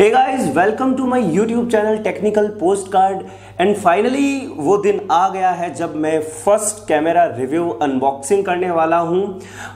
Hey guys welcome to my YouTube channel technical post card and finally वो दिन आ गया है जब मैं फ़र्स्ट कैमरा रिव्यू अनबॉक्सिंग करने वाला हूँ।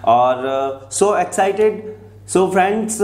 और सो एक्साइटेड सो फ्रेंड्स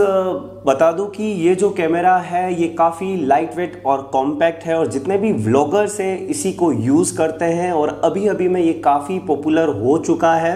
बता दूँ कि ये जो कैमरा है, ये काफ़ी लाइट वेट और कॉम्पैक्ट है और जितने भी व्लॉगर्स हैं, इसी को यूज़ करते हैं और अभी अभी में ये काफ़ी पॉपुलर हो चुका है।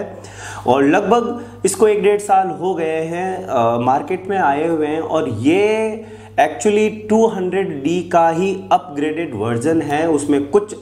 और लगभग इसको एक डेढ़ साल हो गए हैं मार्केट में आए हुए हैं और ये एक्चुअली 200D का ही अपग्रेडेड वर्जन है। उसमें कुछ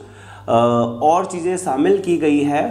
और चीज़ें शामिल की गई है।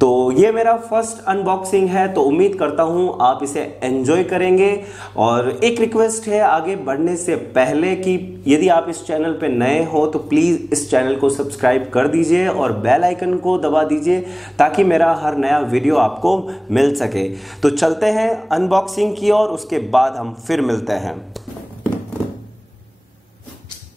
तो ये मेरा फ़र्स्ट अनबॉक्सिंग है। तो उम्मीद करता हूँ आप इसे एंजॉय करेंगे। और एक रिक्वेस्ट है आगे बढ़ने से पहले कि यदि आप इस चैनल पे नए हो तो प्लीज़ इस चैनल को सब्सक्राइब कर दीजिए और बेल आइकन को दबा दीजिए ताकि मेरा हर नया वीडियो आपको मिल सके। तो चलते हैं अनबॉक्सिंग की और उसके बाद हम फिर मिलते हैं।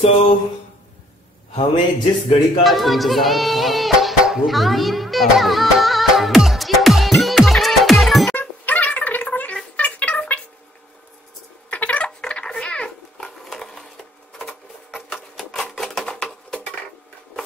सो so, हमें जिस घड़ी का इंतज़ार था वो घड़ी आ गई।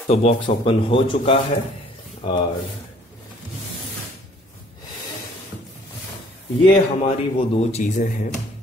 तो बॉक्स ओपन हो चुका है और ये हमारी वो दो चीज़ें हैं।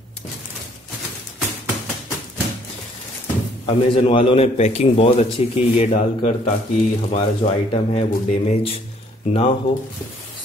अमेजन वालों ने पैकिंग बहुत अच्छी की ये डालकर ताकि हमारा जो आइटम है वो डैमेज ना हो।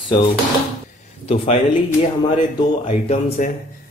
सो so, तो फाइनली ये हमारे दो आइटम्स हैं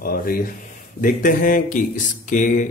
और देखते हैं कि इसके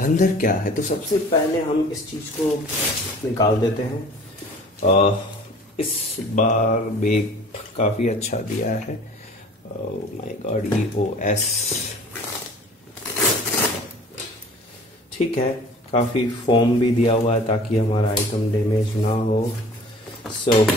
अंदर क्या है। तो सबसे पहले हम इस चीज़ को निकाल देते हैं। आ, इस बार बेग काफ़ी अच्छा दिया है। माय गॉड ई एस ठीक है काफ़ी फॉर्म भी दिया हुआ है ताकि हमारा आइटम डैमेज ना हो। सो so,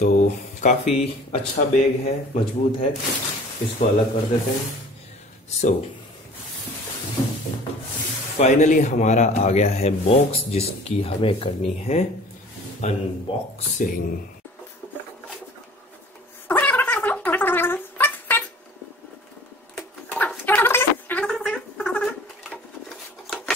तो काफ़ी अच्छा बैग है मज़बूत है। इसको अलग कर देते हैं। सो so, फाइनली हमारा आ गया है बॉक्स जिसकी हमें करनी है अनबॉक्सिंग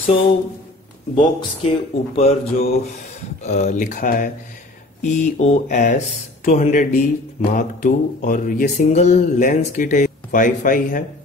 सो so, बॉक्स के ऊपर जो आ, लिखा है E O S two hundred D mark two और ये सिंगल लेंस किट है वाईफाई है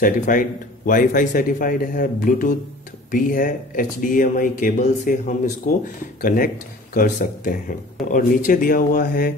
सर्टिफाइड वाईफाई सर्टिफाइड है ब्लूटूथ भी है एचडीएमआई केबल से हम इसको कनेक्ट कर सकते हैं। और नीचे दिया हुआ है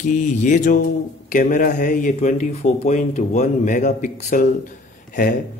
कि ये जो कैमरा है ये 24.1 मेगापिक्सल है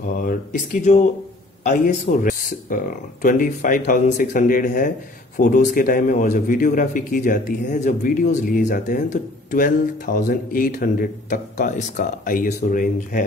और इसकी जो I S O twenty five thousand six hundred है। फ़ोटोज़ के टाइम में और जब वीडियोग्राफी की जाती है, जब वीडियोस लिए जाते हैं तो ट्वेल्व थाउज़ेंड एट हंड्रेड तक का इसका आई एस ओ रेंज है।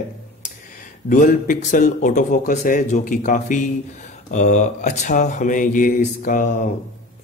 डुअल पिक्सल ऑटो फोकस है, जो कि काफ़ी अच्छा हमें ये इसका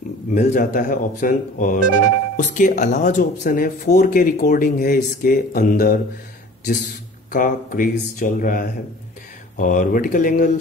मिल जाता है ऑप्शन और उसके अलावा जो ऑप्शन है 4K रिकॉर्डिंग है इसके अंदर, जिसका क्रेज चल रहा है। और वर्टिकल एंगल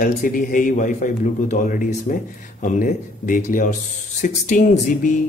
एलसीडी है ही वाईफाई ब्लूटूथ ऑलरेडी इसमें हमने देख लिया। और सिक्सटीन जीबी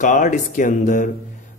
कार्ड इसके अंदर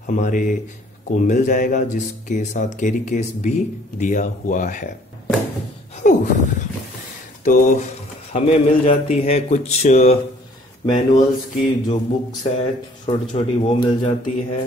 हमारे को मिल जाएगा, जिसके साथ कैरी केस भी दिया हुआ है। तो हमें मिल जाती है कुछ मैनुअल्स की जो बुक्स है छोटी छोटी वो मिल जाती है।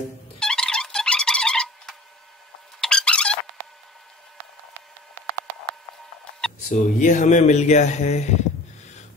सो so, ये हमें मिल गया है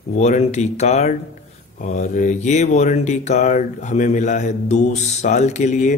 वारंटी कार्ड और ये वारंटी कार्ड हमें मिला है दो साल के लिए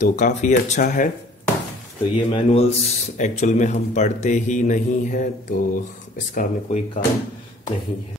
तो काफ़ी अच्छा है। तो ये मैनुअल्स एक्चुअल में हम पढ़ते ही नहीं है तो इसका हमें कोई काम नहीं है।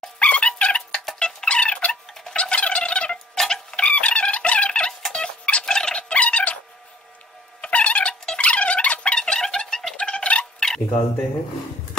निकालते हैं।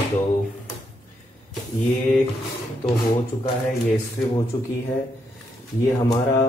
तो ये तो हो चुका है ये स्ट्रिप हो चुकी है। ये हमारा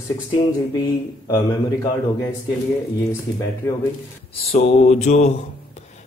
16 जीबी मेमोरी कार्ड हो गया इसके लिए ये इसकी बैटरी हो गई। सो so, जो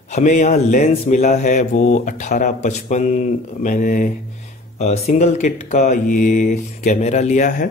हमें यहाँ लेंस मिला है वो 1855 मैंने सिंगल किट का ये कैमरा लिया है।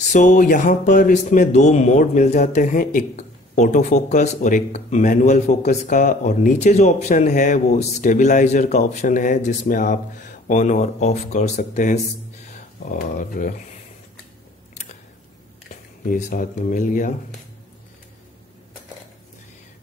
सो so, यहाँ पर इसमें दो मोड मिल जाते हैं एक ऑटो फोकस और एक मैनुअल फोकस का, और नीचे जो ऑप्शन है, वो स्टेबिलाईजर का ऑप्शन है, जिसमें आप ऑन और ऑफ़ कर सकते हैं। और ये साथ में मिल गया।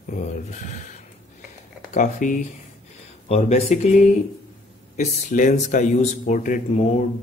और काफ़ी, और बेसिकली इस लेंस का यूज़ पोर्ट्रेट मोड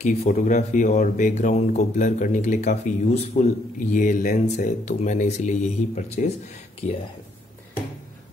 की फोटोग्राफी और बैकग्राउंड को ब्लर करने के लिए काफ़ी यूज़फुल ये लेंस है तो मैंने इसलिए यही परचेज किया है।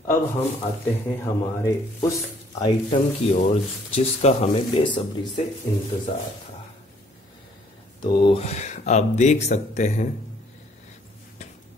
अब हम आते हैं हमारे उस आइटम की ओर, जिसका हमें बेसब्री से इंतज़ार था। तो आप देख सकते हैं,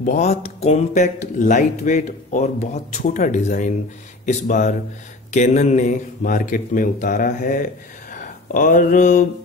बहुत कॉम्पैक्ट लाइट वेट और बहुत छोटा डिज़ाइन इस बार कैनन ने मार्केट में उतारा है। और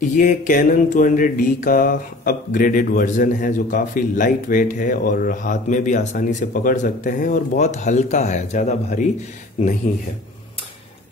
ये कैनन 200D का अपग्रेडेड वर्जन है, जो काफ़ी लाइट वेट है और हाथ में भी आसानी से पकड़ सकते हैं और बहुत हल्का है, ज़्यादा भारी नहीं है।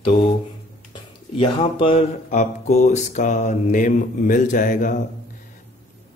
तो यहाँ पर आपको इसका नेम मिल जाएगा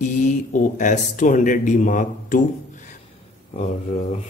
E O S two hundred D mark two और,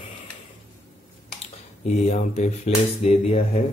ये यहाँ पे फ्लैश दे दिया है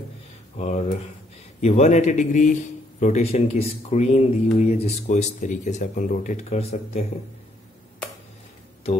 और ये 180 डिग्री रोटेशन की स्क्रीन दी हुई है जिसको इस तरीके से अपन रोटेट कर सकते हैं। तो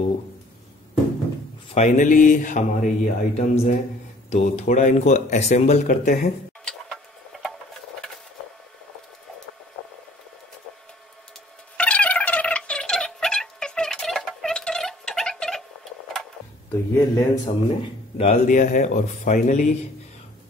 फाइनली हमारे ये आइटम्स हैं तो थोड़ा इनको असेंबल करते हैं। तो ये लेंस हमने डाल दिया है और फाइनली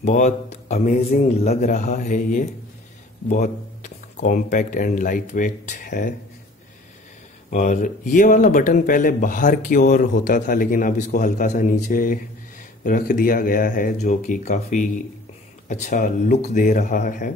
बहुत अमेजिंग लग रहा है ये। बहुत कॉम्पैक्ट एंड लाइट वेट है। और ये वाला बटन पहले बाहर की ओर होता था लेकिन अब इसको हल्का सा नीचे रख दिया गया है जो कि काफ़ी अच्छा लुक दे रहा है।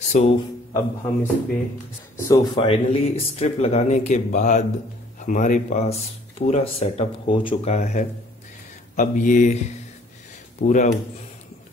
सो so, अब हम इस पर सो फाइनली स्ट्रिप लगाने के बाद हमारे पास पूरा सेटअप हो चुका है। अब ये पूरा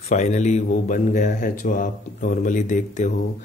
फाइनली वो बन गया है जो आप नॉर्मली देखते हो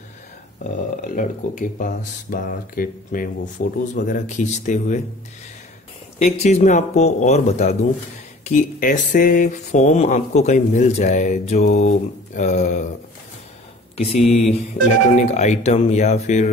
लड़कों के पास मार्केट में वो फ़ोटोज़ वगैरह खींचते हुए। एक चीज़ मैं आपको और बता दूँ कि ऐसे फॉर्म आपको कहीं मिल जाए जो आ, किसी इलेक्ट्रॉनिक आइटम या फिर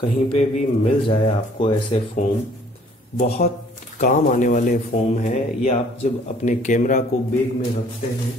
कहीं पे भी मिल जाए आपको ऐसे फॉर्म बहुत काम आने वाले फॉर्म है। ये आप जब अपने कैमरा को बेग में रखते हैं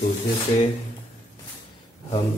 तो जैसे हम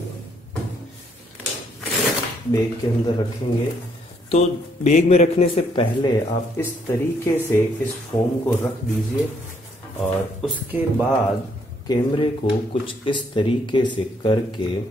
बैग के अंदर रखेंगे। तो बैग में रखने से पहले आप इस तरीके से इस फोम को रख दीजिए और उसके बाद कैमरे को कुछ इस तरीके से करके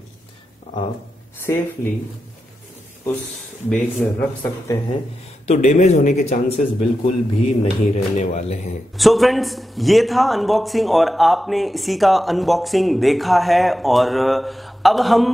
आप सेफली उस बैग में रख सकते हैं तो डैमेज होने के चांसेस बिल्कुल भी नहीं रहने वाले हैं। सो so फ्रेंड्स ये था अनबॉक्सिंग और आपने इसी का अनबॉक्सिंग देखा है और अब हम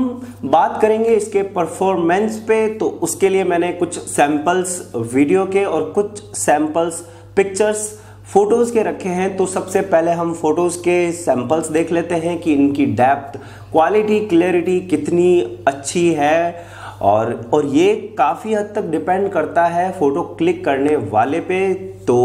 बात करेंगे इसके परफॉर्मेंस पे तो उसके लिए मैंने कुछ सैंपल्स वीडियो के और कुछ सैंपल्स पिक्चर्स फ़ोटोज़ के रखे हैं। तो सबसे पहले हम फ़ोटोज़ के सैंपल्स देख लेते हैं कि इनकी डेप्थ क्वालिटी क्लियरिटी कितनी अच्छी है। और और ये काफ़ी हद तक डिपेंड करता है फ़ोटो क्लिक करने वाले पे तो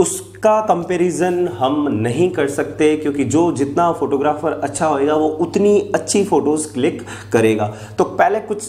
उसका कंपैरिजन हम नहीं कर सकते, क्योंकि जो जितना फोटोग्राफर अच्छा होएगा, वो उतनी अच्छी फ़ोटोज़ क्लिक करेगा। तो पहले कुछ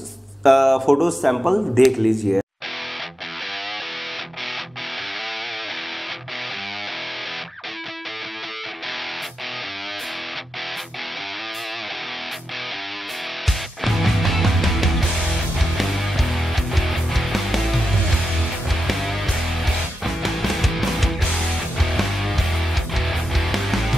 फ़ोटोज़ सैंपल देख लीजिए।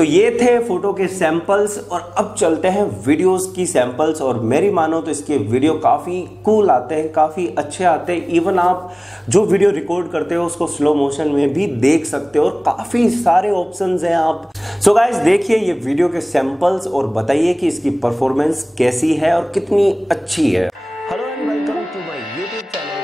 तो ये थे फ़ोटो के सैंपल्स और अब चलते हैं वीडियोस की सैंपल्स और मेरी मानो तो इसके वीडियो काफ़ी कूल आते हैं, काफ़ी अच्छे आते हैं। इवन आप जो वीडियो रिकॉर्ड करते हो, उसको स्लो मोशन में भी देख सकते हो और काफ़ी सारे ऑप्शन हैं आप। सो गाइज़ देखिए ये वीडियो के सैंपल्स और बताइए कि इसकी परफॉर्मेंस कैसी है और कितनी अच्छी है। Hello and welcome to my YouTube channel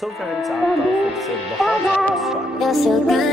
so friends आपका फिर से बहुत स्वागत।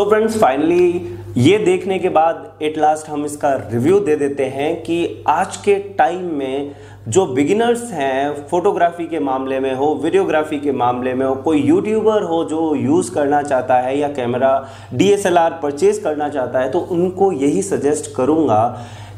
सो फ्रेंड्स फाइनली ये देखने के बाद एट लास्ट हम इसका रिव्यू दे देते हैं कि आज के टाइम में जो बिगिनर्स हैं फोटोग्राफी के मामले में हो वीडियोग्राफी के मामले में हो, कोई यूट्यूबर हो जो यूज़ करना चाहता है या camera D S L R purchase करना चाहता है तो उनको यही सजेस्ट करूँगा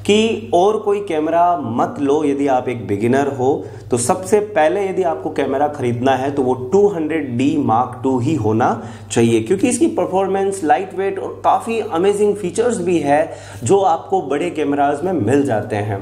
कि और कोई कैमरा मत लो यदि आप एक बिगिनर हो तो सबसे पहले यदि आपको कैमरा खरीदना है तो वो 200D Mark II ही होना चाहिए, क्योंकि इसकी परफॉर्मेंस लाइट वेट और काफ़ी अमेजिंग फीचर्स भी है, जो आपको बड़े कैमराज में मिल जाते हैं।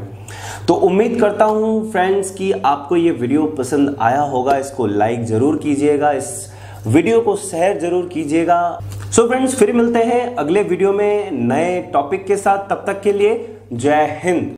तो उम्मीद करता हूँ फ्रेंड्स कि आपको ये वीडियो पसंद आया होगा, इसको लाइक ज़रूर कीजिएगा, इस वीडियो को शेयर ज़रूर कीजिएगा। सो फ्रेंड्स फिर मिलते हैं अगले वीडियो में नए टॉपिक के साथ, तब तक के लिए जय हिंद।